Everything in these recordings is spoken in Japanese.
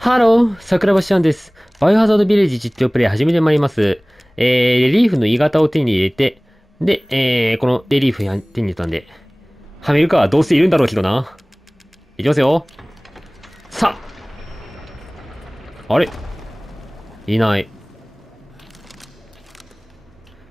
ハロー、桜庭ちゃんです。バイオハザードビレッジ実況プレイ始めてまいります。えー、レリーフの鋳型を手に入れて、で、えー、このレリーフ手に入れたんで、はめるか、どうせいるんだろうけどな。いきますよ。さあ、あれ？いない。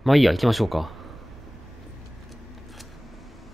まあいいや、行きましょうか。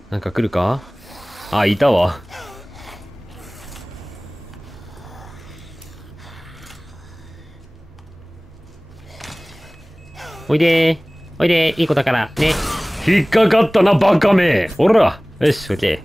なんか来るか？あ、いたわ。おいで。おいでー。いい子だから。ね。引っかかったな、バカめ。おら。よし、オッケ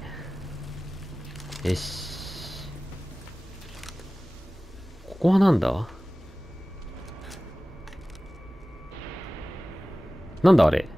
ー。よし。ここはなんだ？なんだあれ？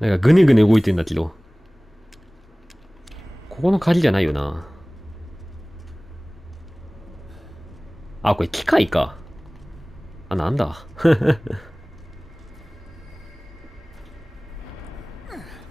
なんかぐねぐね動いてんだけど。ここの鍵じゃないよな。あ、これ機械か。あ、なんだ？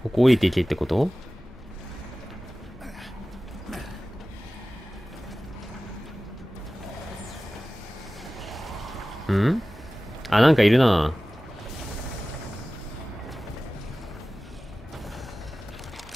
ここ降りていけってこと？ん？あ、なんかいるな。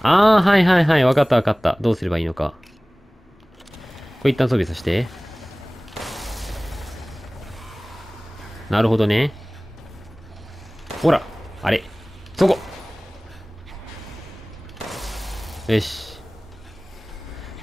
あー、はいはいはい。わかったわかった。どうすればいいのか。これ一旦装備させて。なるほどね。ほら、あれ。そこよし。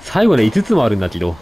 最後で5つもあるんだけど。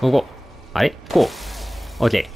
ここ。あれ？こう。オッケー。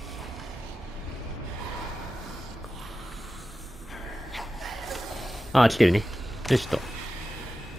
あー、来てるね。よしと。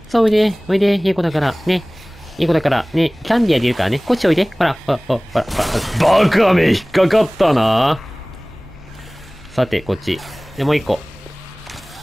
さあ、おいで、おいで、いい子だから、ね。いい子だから、ね、キャンディーあげるからね。こっちおいで。ほら、ほら、ほら、ほら、ほら。バカめ、引っかかったな。さて、こっち。で、もう一個。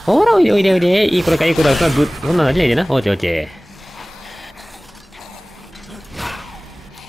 ほら、おいでおいでおいで。いい子だから、いい子だから、ぶ、そんなのあげないでな。オッケーオッケ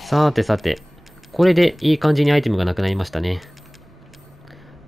ー。さてさて。これでいい感じにアイテムがなくなりましたね。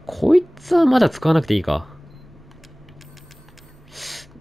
こいつはまだ使わなくていいか。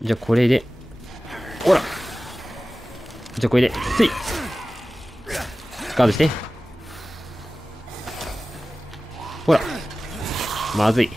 じゃあこれで。ほらじゃあこれで、ついガードして。ほらまずい。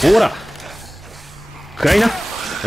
ほら暗いなよ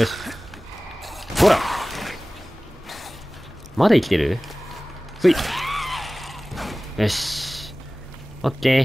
し。ほらまだ生きてる？ついよし。オッケ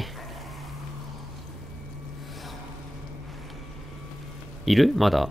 ー。いる？まだ。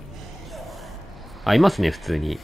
あ、いますね、普通に。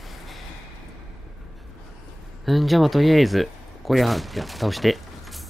んじゃあまあとりあえず、これは、や、倒して。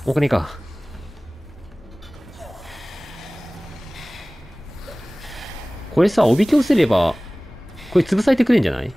お金か。これさ、おびき寄せれば、これ潰されてくれんじゃない？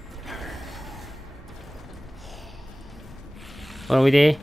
ほら、おいで。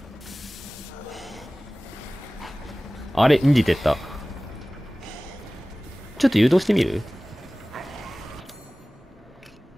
あれ、逃げてった。ちょっと誘導してみる？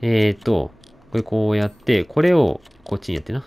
えーと、これこうやって、これをこっちにやってな。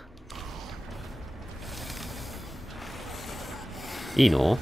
いいの？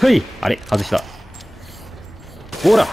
はい。あれ外した。ほら。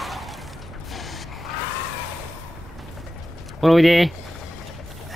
ほらおいで。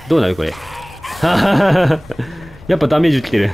どうなる？これ。やっぱダメージ来てる。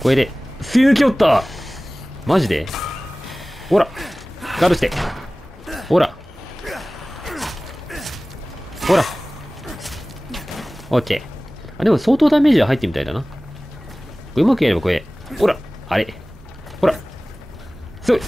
これで、吸い抜きおった。マジで？ほら。ガードして。ほら。ほら。オッケー。あ、でも相当ダメージは入ってみたいだな。うまくやればこれ。ほらあれほらすごい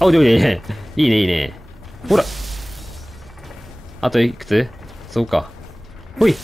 あ、おいでおいで。いいねいいね。ほらあといくつそうか。ほい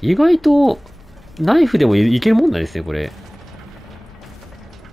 意外と、ナイフでもいけるもんなんですね、これ。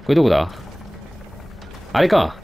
これどこだあれか。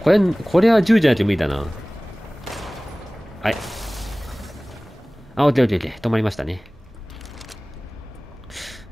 これ、これは銃じゃないと無理だな。はい。あ、オッケーオッケーオッケー。止まりましたね。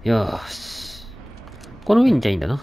よし。この上にいきゃいいんだな。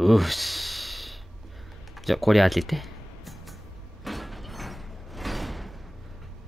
うーし。じゃあ、これ開けて。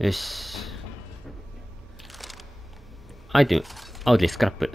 よし。アイテム、アウトでスクラップ。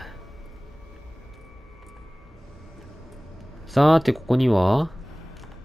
さーて、ここには、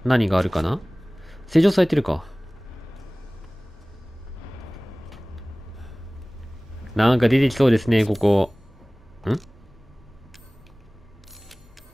何があるかな？施錠されてるか？なんか出てきそうですね、ここ。ん？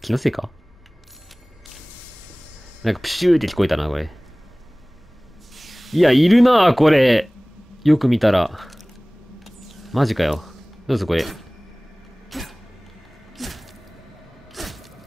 気のせいか？なんかプシューって聞こえたな、これ。いや、いるなこれ。よく見たら。マジかよ。どうぞこれ。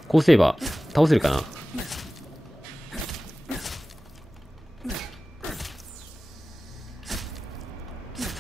こうすれば、倒せるかな？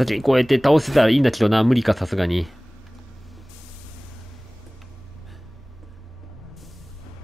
さて、こうやって倒せたらいいんだけどな。無理か、さすがに。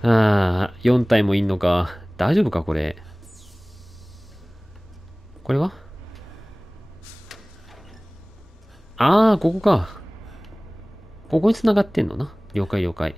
ああ、4体もいんのか。大丈夫か、これ。これは？ああ、ここか。ここに繋がってんのな。了解了解。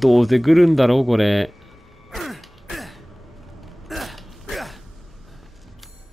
どうせ来るんだろう、これ。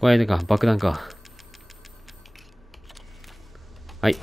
これでか、爆弾か。はい。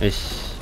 よし。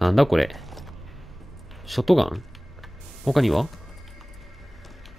なんだこれ。ショットガン？他には？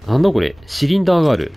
なんだこれシリンダーがある。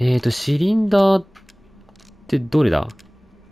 えーと、シリンダーってどれだ？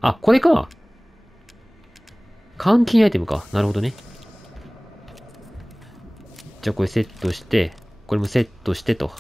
あ、これか。換金アイテムか。なるほどね。じゃあこれセットして、これもセットしてと。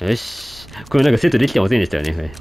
よし。これなんかセットできてませんでしたよね。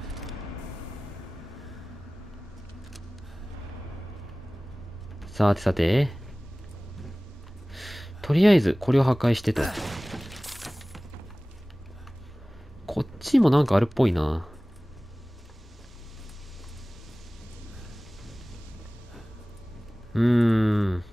さてさて。とりあえず、これを破壊してと。こっちもなんかあるっぽいな。うーん。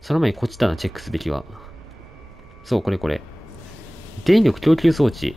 その前にこっちだな、チェックすべきは。そう、これこれ。電力供給装置。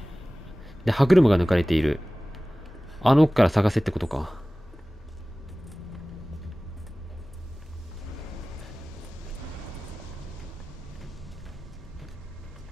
で、歯車が抜かれている。あの奥から探せってことか。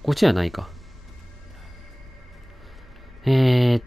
こっちはないか。えー、っ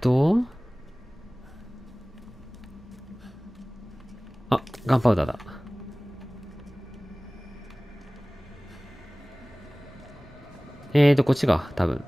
と。あ、ガンパウダーだ。えーと、こっちが、多分。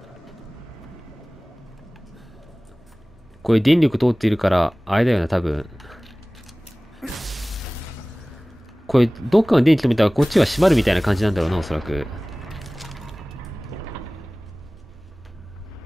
これ電力通っているから、あれだよな、多分。これ、どっかの電気止めたらこっちは閉まるみたいな感じなんだろうな、おそらく。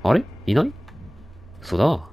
あれ？いない？そうだ。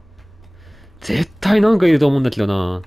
絶対なんかいると思うんだけどな。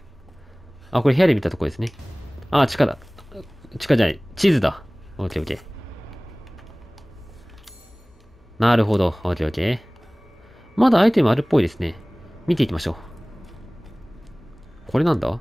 あ、これ部屋で見たとこですね。あ、地下だ。地下じゃない。地図だ。オッケーオッケー。なるほど。オッケーオッケー。まだアイテムあるっぽいですね。見ていきましょう。これなんだ？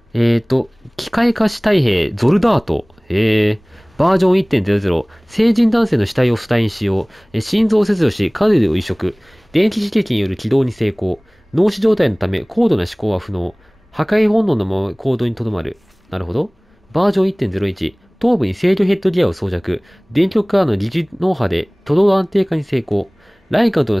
えーと、機械化死体兵ゾルダート。へえ。バージョン1.00、成人男性の死体を負担使用、心臓を切除し、カルデを移植、電気刺激による起動に成功、脳死状態のため高度な思考は不能、破壊本能のまま行動にとどまる。なるほど。バージョン1.01、頭部に制御ヘッドギアを装着、電極からの疑似脳波で都道安定化に成功。ライカンとの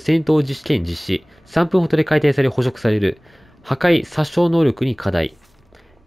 戦闘実験実施。3分ほどで解体され捕食される。破壊殺傷能力に課題。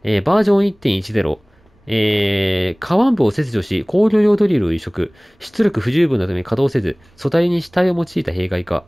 えー、バージョン1.10。えー、下腕部を切除し、高量量ドリルを移植。出力不十分なため稼働せず、素体に死体を用いた弊害か。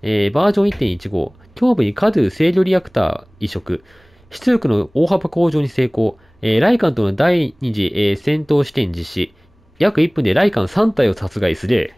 えー、バージョン1.15。胸部にカドゥ制御リアクター移植。出力の大幅向上に成功。えー、ライカンとの第二次、えー、戦闘試験実施。約1分でライカン3体を殺害する。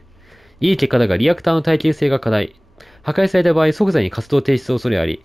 いい結果だがリアクターの耐久性が課題。破壊された場合即座に活動停止する恐れあり。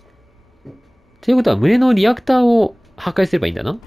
ということは胸のリアクターを破壊すればいいんだな？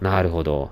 なるほど。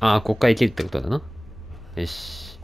ああ、こっからいけるってことだな。よし。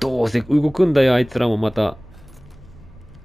どうせ動くんだよ、あいつらもまた。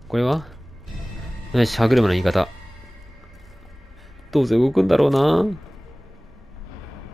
これは？よし、歯車の言い方。どうせ動くんだろうな。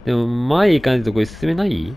でも、前行かないとこれ進めない？い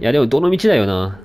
や、でも、どの道だよな。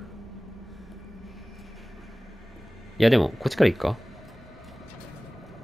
いや、でも、こっちから行くか？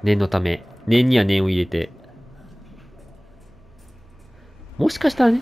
念のため。念には念を入れて。もしかしたらね。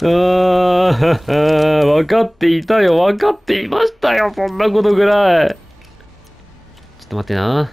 ああ、分かっていたよ。分かっていましたよ。そんなことぐらい。ちょっと待ってな。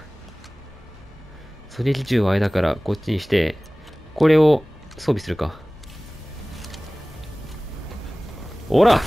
狙撃銃は間からこっちにして、これを装備するか。ほら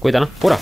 これだな。ほら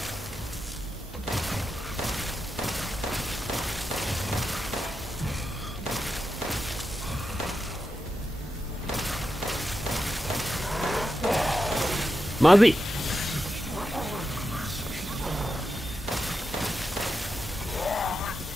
まずい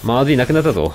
まずい、なくなったぞ。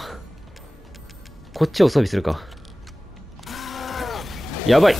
こっちを装備するか。やばい。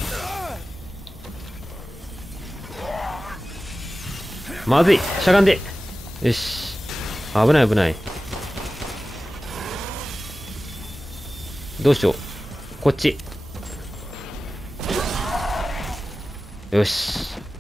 まずい。しゃがんで。よし。危ない危ない。どうしよう。こっち。よし。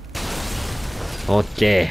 オッケ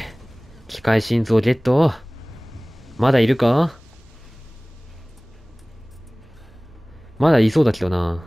ー。機械心臓ゲット。まだいるか？まだいそうだけどな。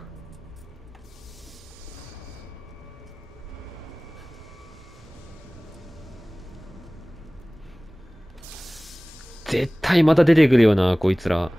絶対また出てくるよな、こいつら。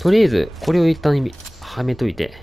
とりあえず、これを一旦はめといて。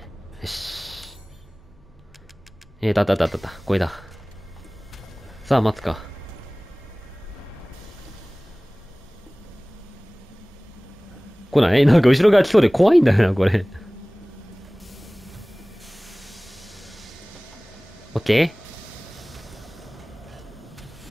よし。えー、だっただっただ。これだ。さあ、待つか。来ない？なんか後ろ側来そうで怖いんだよな、これ。オッケ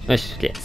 ーよし、オッケー。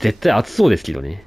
絶対熱そうですけどね。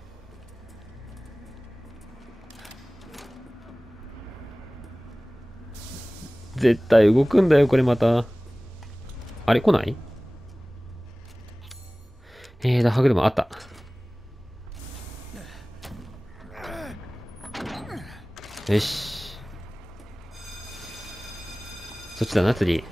絶対動くんだよ、これまた。あれ来ない？えーだ、歯車あった。よし。そっちだな、次。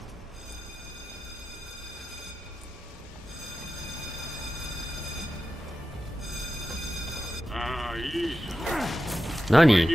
何？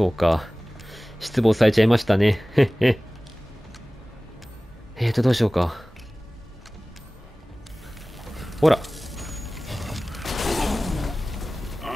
そうか。失望されちゃいましたね。へへ。えーと、どうしようか。ほら。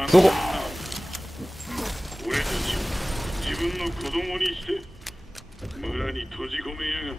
そこ？俺たち自分の子供にして村に閉じ込めやがっ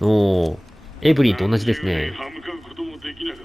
たおおエブリンと同じですね歯向かうこともできなかっ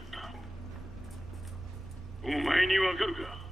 たお前にわかるか？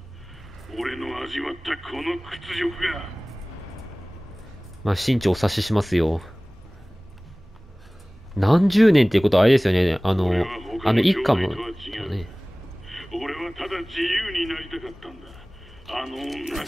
俺の味わったこの屈辱がまあ、身長お察ししますよ。何十年っていうことはあれですよね。あの、あの一家も、ね。俺はただ自由になりたかったんだ。あの女が。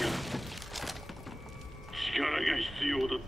力が必要だっ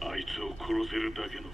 た。あいつを殺せるだけの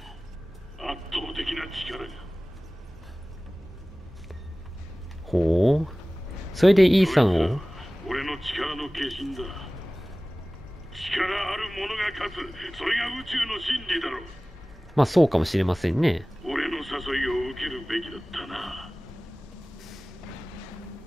圧倒的な力が。ほう。それでイーさんを？俺の力の化身だ。力ある者が勝つ。それが宇宙の真理だろう。まあそうかもしれませんね。俺の誘いを受けるべきだったな。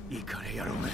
れ野郎め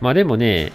まあでもね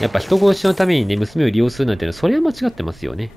やっぱ人殺しのためにね娘を利用するなんてのはそれは間違ってますよね。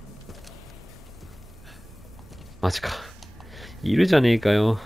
マジか。いるじゃねえかよ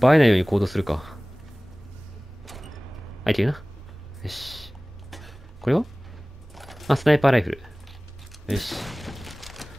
映えないように行動するかあいけるなよし。これを？あ、スナイパーライフル。よし。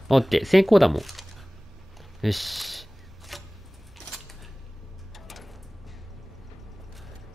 オッケー。先行弾もん。よし。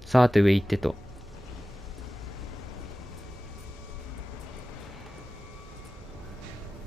さあ、て上行ってと。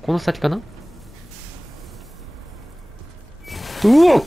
この先かな？うお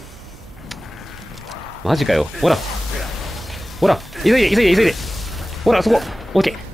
マジかよ。ほら。ほら。急いで、急いで、急いで。ほら、そこオッケー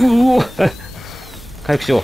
うお 回復しよう。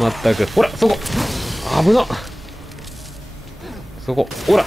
まったく。ほら、そこ危なそこ。ほら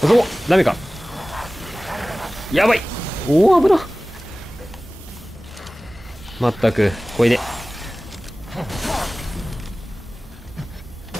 そこダメかやばいおお、危なまったく、これで。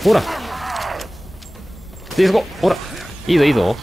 ほらで、そこほらいいぞ、いいぞ。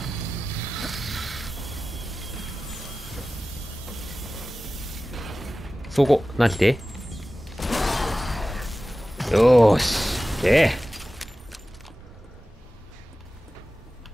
そこ、なじて？よーし。で。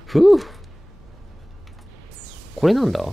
ふう。これなんだ？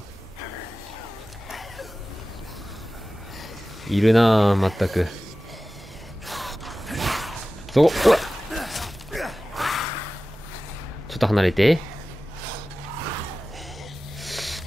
いるなぁ、まったく。そこ、ほらっと離れて。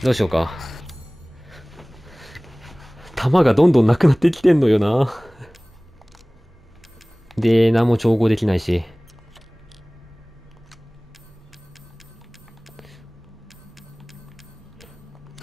どうしようか。弾がどんどんなくなってきてんのよな。で、何も調合できないし。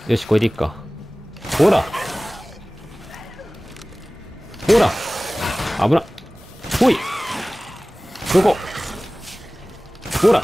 よし、これでいっか。ほらほら危なほいそこ？ほら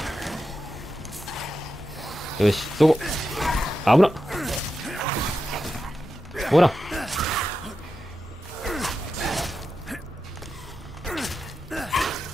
よし、そこ危なほら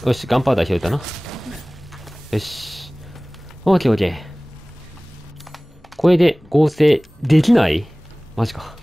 よし、ガンパウダー拾えたな。よし。オーケーオーケー。これで合成できない？マジか。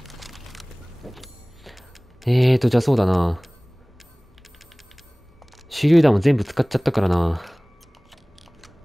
えーと、じゃあそうだな。手榴弾も全部使っちゃったからな。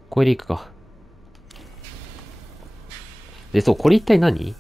これでいくか。で、そう、これ一体何？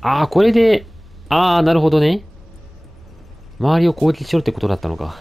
あー、これで、あー、なるほどね。周りを攻撃しろってことだったのか。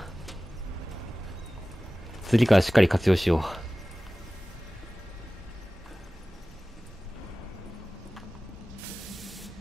次からしっかり活用しよう。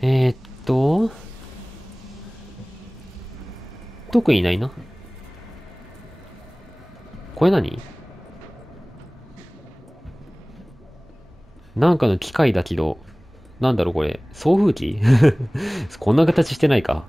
えー、っと、特にないな。これ何？なんかの機械だけど、なんだろうこれ、送風機？こんな形してないか。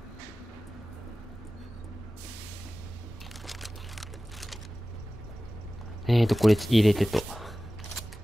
えーと、これ入れてと。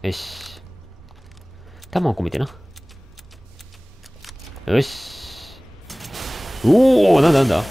よし。弾を込めてな。よし。おおなんだなんだ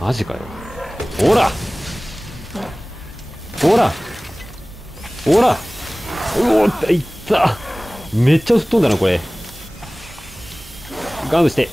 マジかよ。ほらほら。ほら。うおっいった。めっちゃ吹っ飛んだな、これ。ガードして。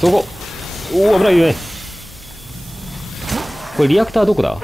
そこ。おお危ない危ない。これリアクターどこだ？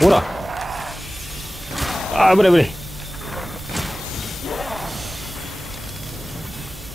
ほら。あー危ない危ない。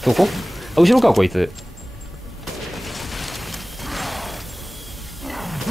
そこ？あ後ろかこいつ。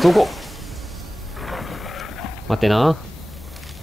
そこ。待ってな。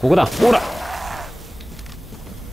ここだ。ほら。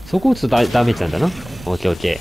そこ打つとダダメージなんだな。オッケーオッケ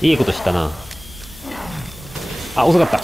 ー。いいこと知ったな。あ遅かった。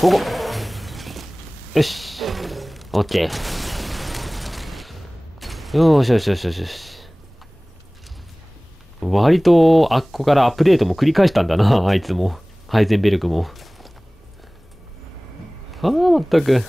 ここ。よし。オッケー。よーしよしよしよしよし。割とあっこからアップデートも繰り返したんだな。あいつも。ハイゼンベルクもああまったく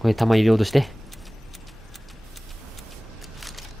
これ弾入れようとして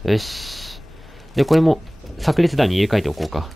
よしでこれも炸裂弾に入れ替えておこうか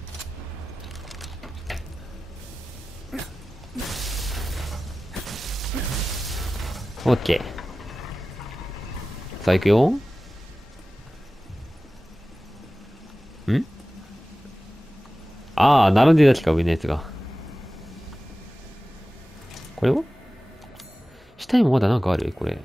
オッケー。さあ行くよ。ん？ああ、並んでるだけか、上のやつが。これは？下にもまだなんかあるこれ。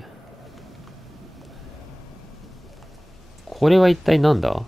これは一体なんだ？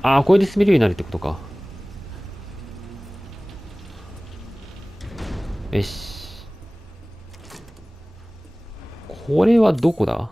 ああ、これで滑るようになるってことか。よし。これはどこだ？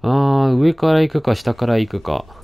あー、上から行くか、下から行くか。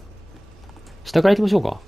下から行きましょうか。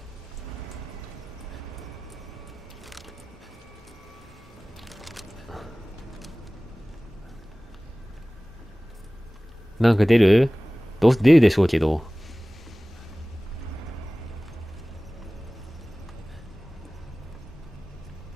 なんか出る？どう？出るでしょうけど。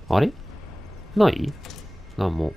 あれ？ない？なんも。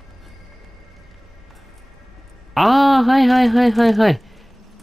あー、はいはいはいはいはい。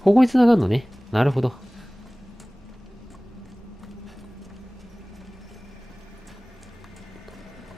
ここに繋がるのね。なるほど。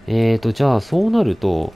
えーと、じゃあ、そうなると、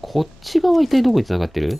こっち側一体どこに繋がってる？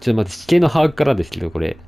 ちょっと待って、地形の把握からですけど、これ。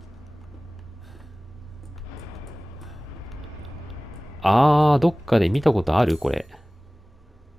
あー、どっかで見たことある？これ。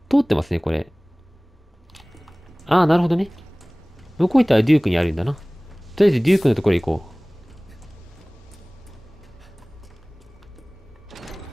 通ってますね、これ。あー、なるほどね。向こう行ったらデュークにあるんだな。とりあえずデュークのところ行こう。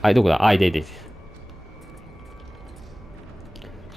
はい、どこだ？あ、いでいです。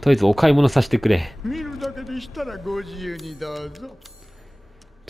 とりあえずお買い物させてくれ。見るだけでしたらご自由にどうぞ。とり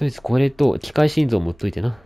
あえずこれと機械心臓持っといてな。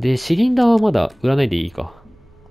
で、シリンダーはまだ売らないでいいか。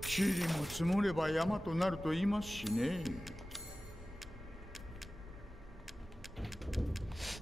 塵も積もれば山となると言いますしね。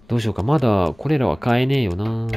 どうしようか。まだこれらは買えねえよな。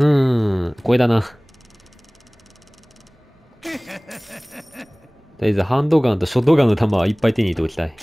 うーん、これだな。とりあえずハンドガンとショットガンの弾はいっぱい手に入れておきたい。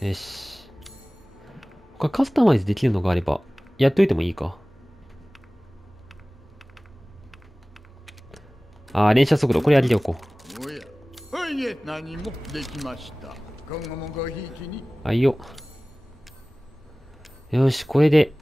よし。他カスタマイズできるのがあれば、やっといてもいいか。あー、連射速度、これやりておこう。おいえ、何もできました。今後もごひいきに。はいよ。よし、これで、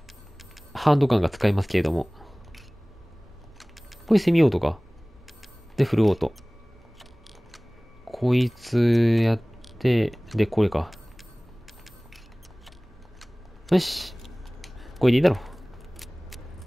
ハンドガンが使えますけれども。これセミオートか。で、フルオート。こいつやって、で、これか。よし。これでいいだろ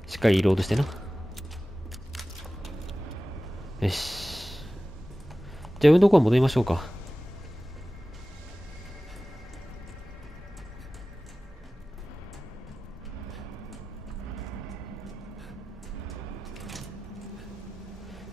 う。しっかりロードしてな。よし。じゃあ、運動コア戻りましょうか。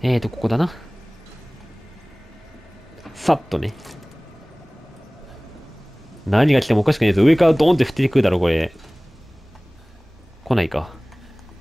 えーと、ここだな。さっとね。何が来てもおかしくないぞ。上からドーンって降ってくるだろ、これ。来ないか。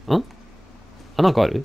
ん？あ、なんかある？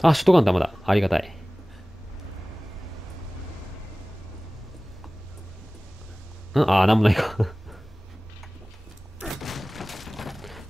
あ、ショットガン弾だ。ありがたい。ん？あー、なんもないか。こ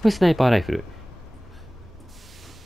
れスナイパーライフル。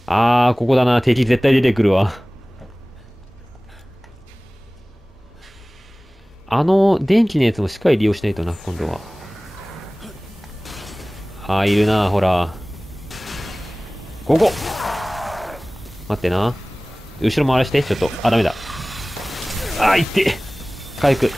あー、ここだな。敵絶対出てくるわ。あの、電気のやつもしっかり利用しないとな、今度は。あー、いるな、ほら。ここ待ってな。後ろ回らして、ちょっと。あ、ダメだ。あー、いって。回復。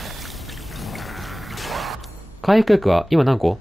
回復薬は、今何個？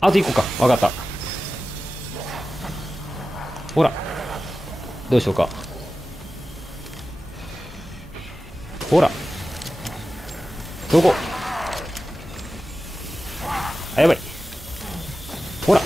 あと1個か。わかった。ほら。どうしようか。ほら。どこ？あ、やばい。ほら。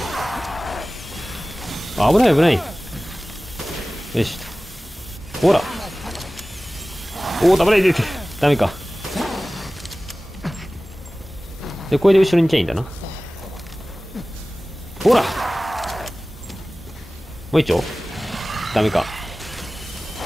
危ない危ない。よし。ほら。おお、ダメだ、出て。ダメか。で、これで後ろに行きゃいいんだな。ほらもう一丁ダメか。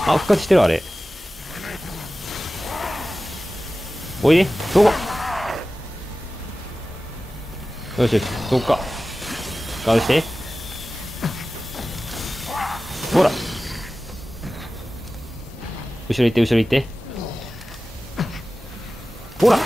あ、復活してる、あれ。おいで、どこ？よしよし、そっか。かわして。ほら。後ろ行って、後ろ行って。ほら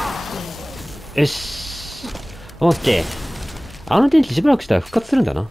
よし。オッケー。あの天気しばらくしたら復活するんだな。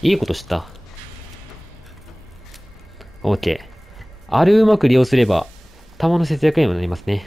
いいこと知った。オッケー。あれうまく利用すれば、弾の節約にもなりますね。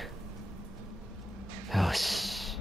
よし。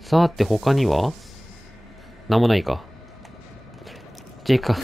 さて、他には？なんもないか。じゃあ行くか。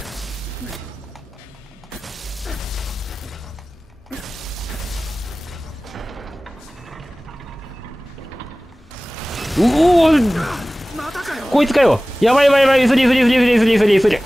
うおーこいつかよやばいやばいやばい急げ急げ急げ急げ急げ急げ急げ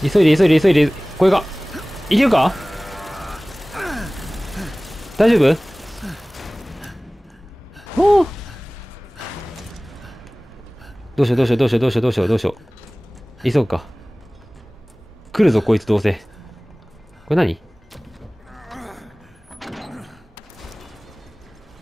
急いで急いで急いでこれがいけるか？大丈夫？おおどうしようどうしようどうしようどうしようどうしようどうしよう。急ぐか。来るぞ、こいつどうせ。これ何？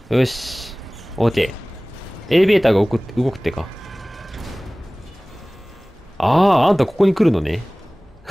よし。オーケー。エレベーターが動く動くってか。ああ、あんたここに来るのね。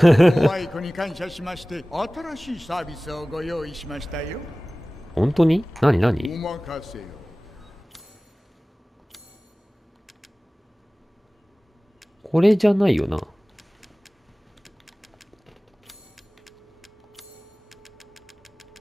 お愛子に感謝しまして新しいサービスをご用意しましたよ。本当に？何お何任せを。これじゃないよな。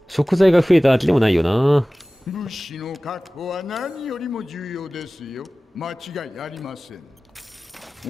食材が増えたわけでもないよな。物資の確保は何よりも重要ですよ。間違いありません。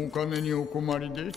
お金にお困りで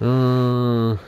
うーん。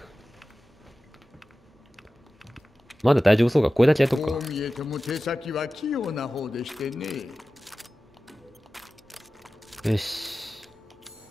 まだ大丈夫そうか。これだけやっとくか。こう見えても手先は器用な方でしてねよし。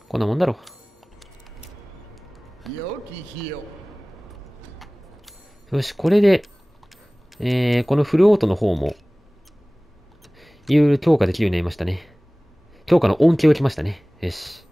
こんなもんだろ。良き日よよし、これで、えー、このフルオートの方も、いろいろ強化できるようになりましたね。強化の恩恵をきましたね。よし。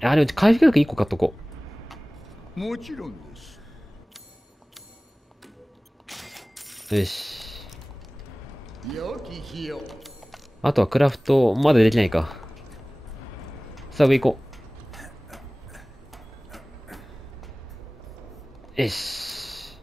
あ、でも回復力1個買っとこもちろんですう。よし。あとはクラフト、まだできないか。さあ、上行こう。よし。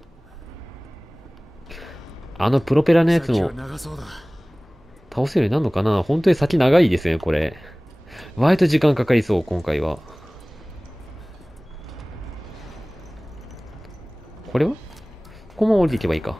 あのプロペラのやつも倒せるようになるのかな？本当に先長いですね、これ。割と時間かかりそう、今回は。これは？ここも降りていけばいいか。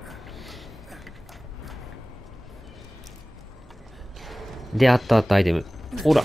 で、あったあったアイテム。ほら。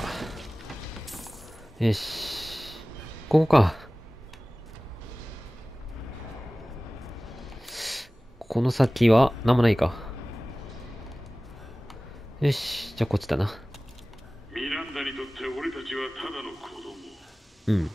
よし。ここか。この先は、なんもないか。よし。じゃあこっちだな。ミランダにとって俺たちはただの子供うん。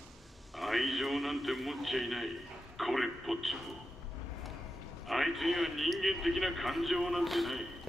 愛情なんて持っちゃいないこれっぽっちも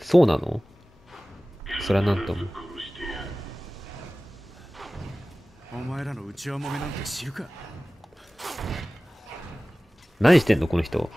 そうなの？それはなんと？もお前らの内輪もめなんて知るか？何してんのこの人？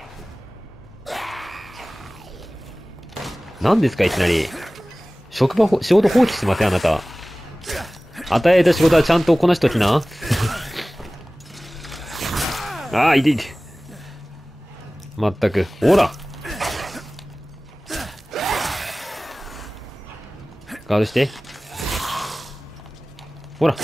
何ですかいきなり？職場ほ、仕事放棄してませんあなた。与えた仕事はちゃんとこなしときな。ああ、いていて。まったく。ほらガードして。ほら。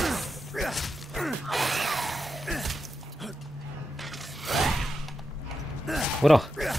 ほら。とりあ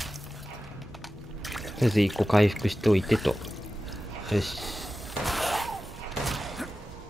えず一個回復しておいてと。よし。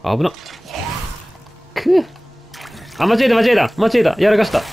危なっ。くぅ。あ、間違えた間違えた間違えたやらかした。は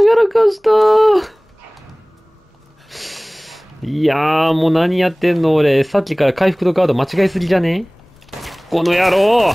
あ、やらかしたいやー、何やってんの俺。さっきから回復とカード間違えすぎじゃね？この野郎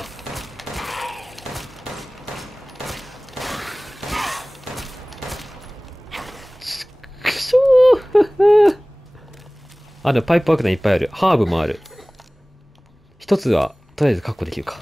くそー あ、でもパイプワーク弾いっぱいある。ハーブもある。一つは、とりあえず確保できるか。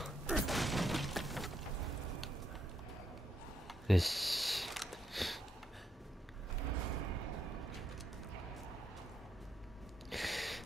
よし。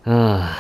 あ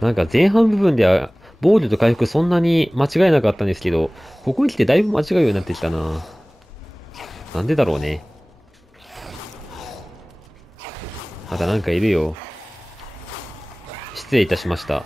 あ。なんか前半部分では、防御と回復そんなに間違えなかったんですけど、ここに来てだいぶ間違うようになってきたな。なんでだろうね。まだなんかいるよ。失礼いたしました。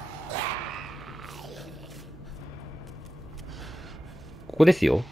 ここですよ。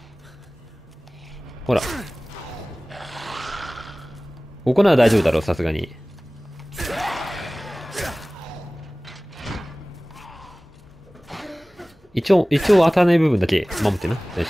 ほら。ここなら大丈夫だろう、さすがに。一応、一応当たらない部分だけ守ってな。よし。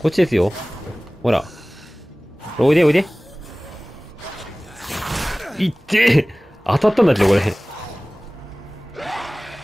こっちですよ。ほら。おいでおいで。いって当たったんだけど、これ。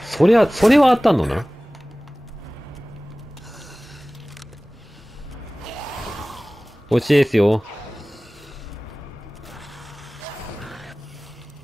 そりゃ、それは当たんのな。こっちですよ。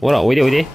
ほら、おいでおいで。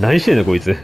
何してんのこいつ。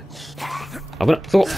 危な、そこ。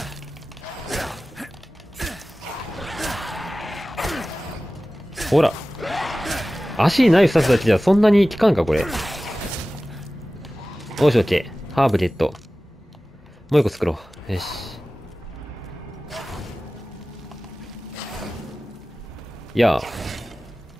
ほら。足にナイフ刺すだけじゃそんなに効かんか、これ。よし、オッケー。ハーブゲット。もう一個作ろう。よし。いや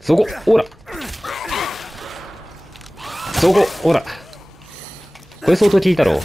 そこ、ほら。そこ、ほら。これ相当効いたろ。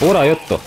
ほら、よっと。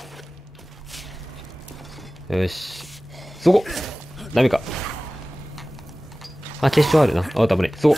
よし。そこ。ダメか。あ、決勝あるな。あ、ダメね。そこ。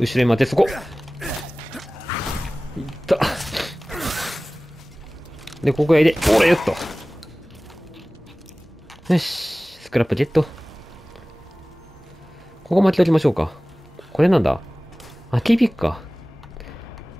後ろに待て、そこ。いった。で、ここへ入れ。ほら、よっと。よし。スクラップゲット。ここ巻きおきましょうか。これなんだあ、T ピックか。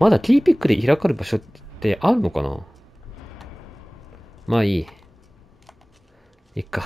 まだ T ピックで開かれる場所ってあるのかなまあいい。いっか。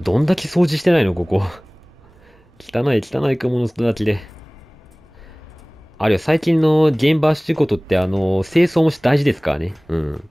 どんだけ掃除してないのここ。汚い汚い雲のだけで。あるよ、最近の現場仕事ってあの、清掃も大事ですからね。うん。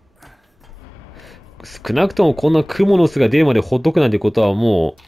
少なくともこんな蜘蛛の巣が出るまでほっとくなんてことはもう、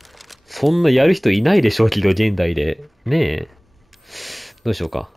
そんなやる人いないでしょうけど、現代で。ねえ。どうしようか。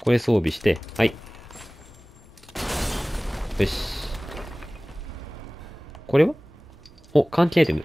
これ装備して、はい。よし。これは？お、関係アイテム。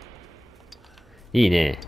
いいね。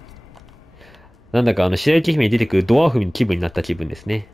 なんだかあの、白雪姫に出てくるドワーフの気分になった気分ですね。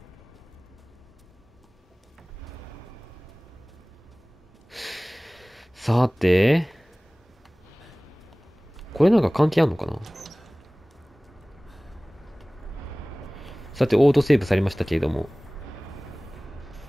さて、これなんか関係あんのかな？さて、オートセーブされましたけれども。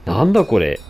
なんだこれ？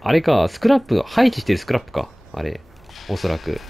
あれか、スクラップ、廃棄してるスクラップか。あれ。おそらく。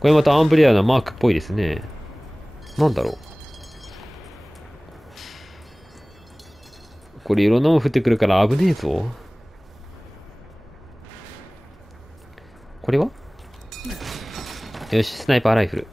これまたアンブレアなマークっぽいですね。なんだろう。これいろんなもん降ってくるから危ねえぞ。これは？よし、スナイパーライフル。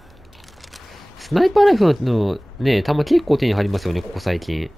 スナイパーライフルのね、弾結構手に入りますよね、ここ最近。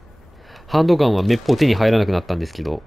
ハンドガンはめっぽう手に入らなくなったんですけど。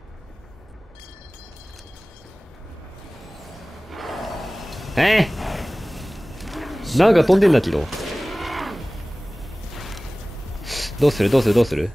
えー、なんか飛んでんだけど。どうする？どうする？どうする？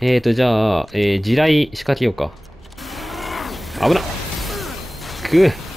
えーと、じゃあ、えー、地雷仕掛けようか。危なっくぅ。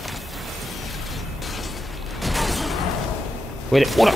これで、ほら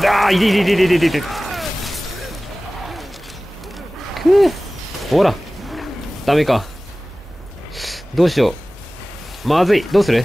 あーいでいでいでいでいでいでいでくぅほらダメかどうしようまずいどうする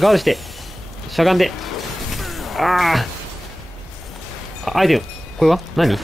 ガードしてしゃがんであーあアイテムこれは何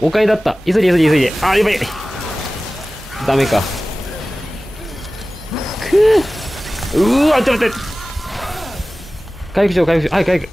お金だった急いで急いで急いであーやばいダメかくぅうーわちょっと待って回復しよう回復しよう。はい回復。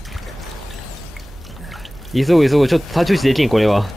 急ぐ急ぐちょっと太刀打ちできんこれは。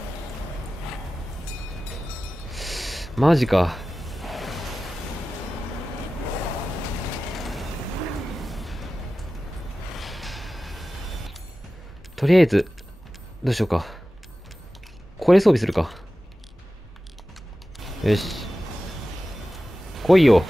マジか。とりあえずどうしようか。これ装備するか。よし。来いよ。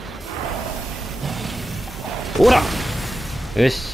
ほら。よし。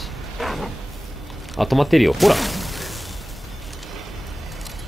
あ止まってるよほら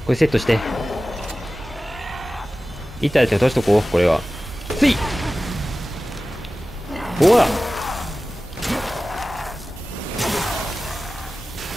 これセットして。いったやつに落としとこう、これは。ついほら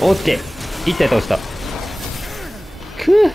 オッケー一体倒した。くぅ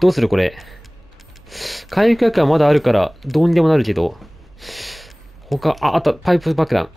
どうするこれ。回復薬はまだあるから、どうにでもなるけど。他、あ、あった、パイプ爆弾。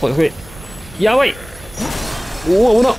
これ、これ、やばいおお危な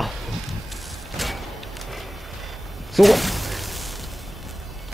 そこ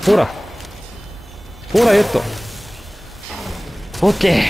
ほらほらよっとオッケ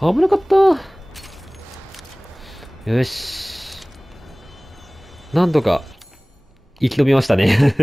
ー危なかった。よし。なんとか、生き延びましたね。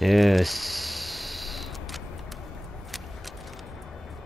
よし。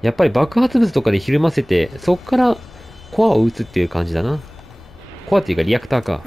やっぱり爆発物とかでひるませて、そっからコアを撃つっていう感じだな。コアっていうかリアクターか。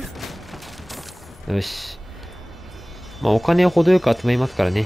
よし。まあお金を程よく集めますからね。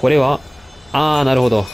これは、あー、なるほど。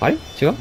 あれ？違う？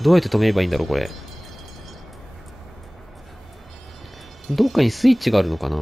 どうやって止めればいいんだろう、これ。どっかにスイッチがあるのかな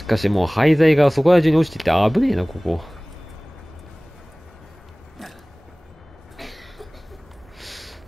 しかしもう廃材がそこら中に落ちてて危ねえな、ここ。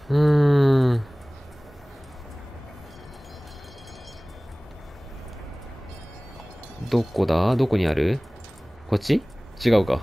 うーん。どこだ？どこにある？こっち？違うか。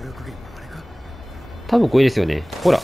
動力源はあれか多分これですよね。ほら。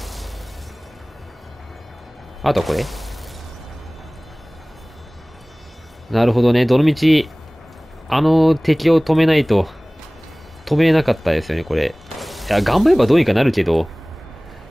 あとはこれ。なるほどね。どのみち、あの敵を止めないと、止めれなかったですよね、これ。いや、頑張ればどうにかなるけど。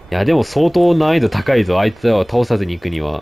いや、でも相当難易度高いぞ。あいつらを倒さずに行くには。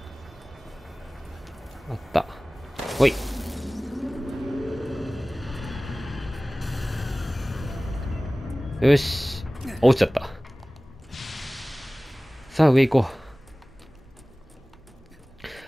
あった。ほい。よし。落ちちゃった。さあ、上行こう。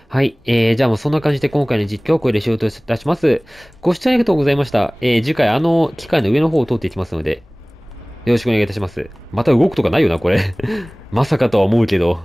はい。えー、じゃあもうそんな感じで今回の実況はこれで終了いたします。ご視聴ありがとうございました。えー、次回あの機械の上の方を通っていきますので、よろしくお願いいたします。また動くとかないよな、これ。まさかとは思うけど。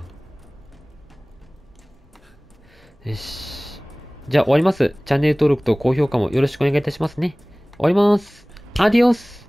よし。じゃあ終わります。チャンネル登録と高評価もよろしくお願いいたしますね。終わります。アディオス